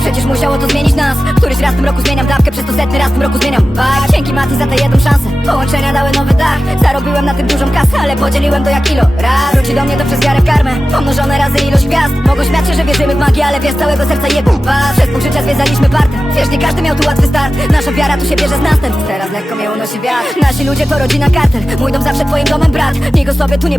Przecież musiało to zmienić nas. Któryś raz w tym roku zmieniam dawkę Przez to setny raz w tym roku zmieniam. Bak Dzięki Mati za tę jedną szansę. Połączenia dały nowy dach Zarobiłem na tym dużą kasę Ale podzieliłem to jak kilo. Raz wróci do mnie to przez wiarę w karmę. Pomnożone razy ilość gwiazd. Mogą śmiać się, że wierzymy w magię Ale wiesz całego serca jebą was Przez pół życia zwiedzaliśmy party. Wiesz, nie każdy miał tu łatwy start. Nasza wiara tu się bierze z następstw. Teraz lekko mnie unosi wiatr. Nasi ludzie to rodzina kartel. Mój dom zawsze twoim domem brat. Nikt o sobie tu nie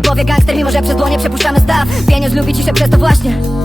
powie gangster Mimo, że przez dłonie przepuszczamy staw. Pieniądz lubi ciszę przez to właśnie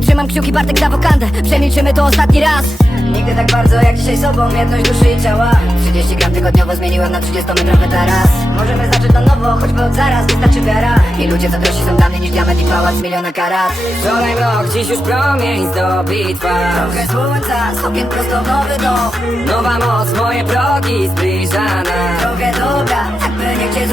Trzymam kciuki Bartek za wokandę. Przemilczymy to ostatni raz. Nigdy tak bardzo jak dzisiaj sobą Jedność duszy i ciała. 30 gram tygodniowo zmieniłem na 30-metrowy taras. Możemy zacząć na nowo, choćby od zaraz Wystarczy wiara. I ludzie co drożsi są dla mnie niż diament i pałac z miliona karat. Wczoraj mrok, dziś już promień zdobi twarz Trochę słońca, z okien prosto w nowy dom. Nowa moc, moje progi zbliżana Trochę dobra, jakby nie chcieć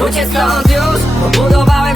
Uciec stąd już,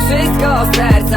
wszystko serca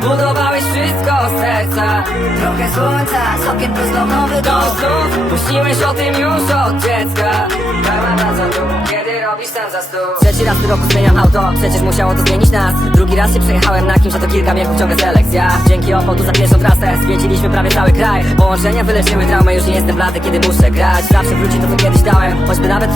stół Pobudowałeś wszystko z serca. Trochę słońca, z okien prosto w nowy dom. Snów, bo śniłeś o tym już od dziecka. Karma wraca tu, kiedy robisz tam za stół Trzeci raz w roku zmieniam auto, przecież musiało to zmienić nas. Drugi raz się przejechałem na kimś, a to kilka miechów ciągle selekcja. Dzięki opotu za pierwszą trasę zwiedziliśmy prawie cały kraj. Połączenia wyleczyły traumę, już nie jestem blady, kiedy muszę grać. Zawsze wróci to, co kiedyś dałem, choćby nawet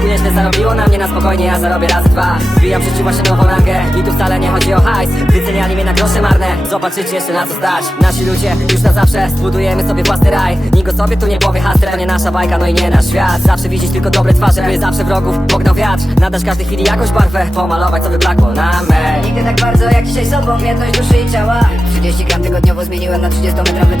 Zarobiło na mnie na spokojnie, ja zarobię raz, dwa. Wbijam w życiu właśnie nową rangę i tu wcale nie chodzi o hajs. Wyceniali mnie na grosze marne, zobaczycie jeszcze na co stać. Nasi ludzie już na zawsze zbudujemy sobie własny raj. Nikt sobie tu nie powie hastre, to nie nasza bajka, no i nie nasz świat. Zawsze widzieć tylko dobre twarze, by zawsze wrogów pognał wiatr. Nadać każdej chwili jakąś barwę, pomalować co wyblakło na me Nigdy tak bardzo jak dzisiaj sobą, jedność duszy i ciała. 30 gram tygodniowo zmieniłem na 30-metrowy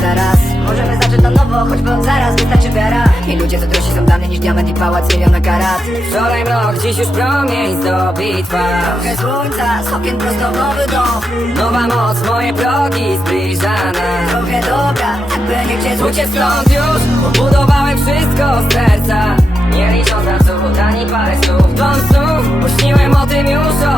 taras Możemy zacząć na nowo, choćby od zaraz, wystarczy wiara I ludzie co drożsi są dla mnie niż diament i pałac miliona karat. Wczoraj mrok, dziś już promień zdobi twarz Trochę słońca, z okien prosto w nowy dom Nowa moc, moje progi zbliżane Trochę dobra, jakby nie chcieć Uciec stąd już, pobudowałem wszystko z serca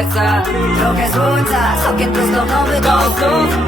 serca. Trochę słońca, okien prosto nowy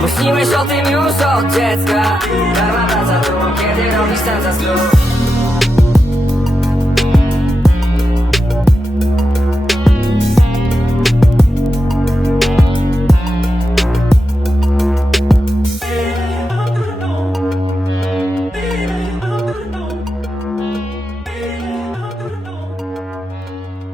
bo śniłeś o tym już od dziecka. Karma wraca tu, kiedy robisz tam za